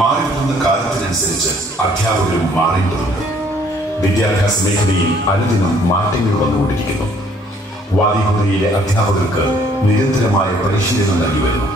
മാറിവരുന്ന കാലത്തിനനുസരിച്ച് അധ്യാപകരും മാറേണ്ടതുണ്ട്. വിദ്യാഭ്യാസ മേഖലയിൽ അനുദിനം മാറ്റങ്ങൾ വന്നുകൊണ്ടിരിക്കുന്നു. വാദിഹുദയിലെ അധ്യാപകർക്ക് നിരന്തരമായ പരിശീലനം നൽകി വരുന്നു.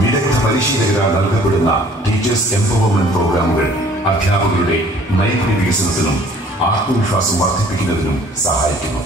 വിദഗ്ധ പരിശീലകരാൽ നൽകപ്പെടുന്ന ടീച്ചേഴ്സ് എംപവർമെന്റ് പ്രോഗ്രാമുകൾ അധ്യാപകരുടെ നൈപുണ്യ വികസനത്തിനും ആത്മവിശ്വാസം വർദ്ധിപ്പിക്കുന്നതിനും സഹായിക്കുന്നു.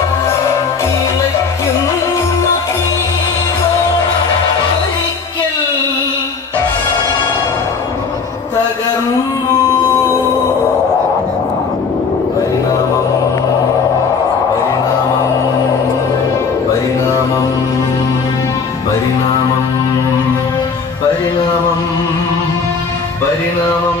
പരിണാമം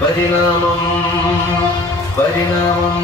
പരിണാമം പരിണാമം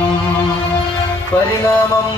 പരിണാമം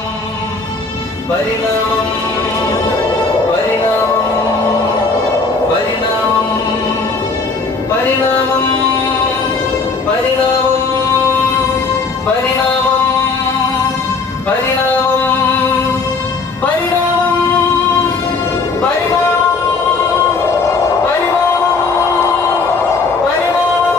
പരിണാമം പരിണാമം പരിണാമം പരിണാമം പരിണാമം പരിണാമം പരിണാമം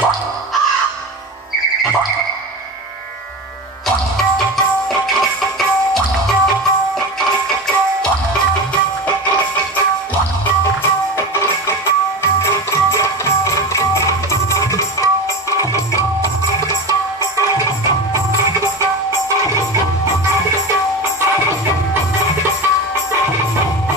Bye.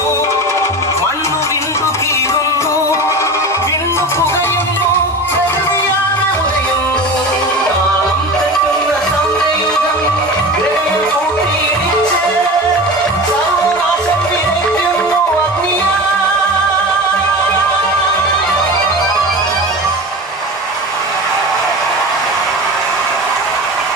Oh.